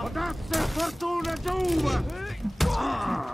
Potazza e fortuna giuva! Potazza ah!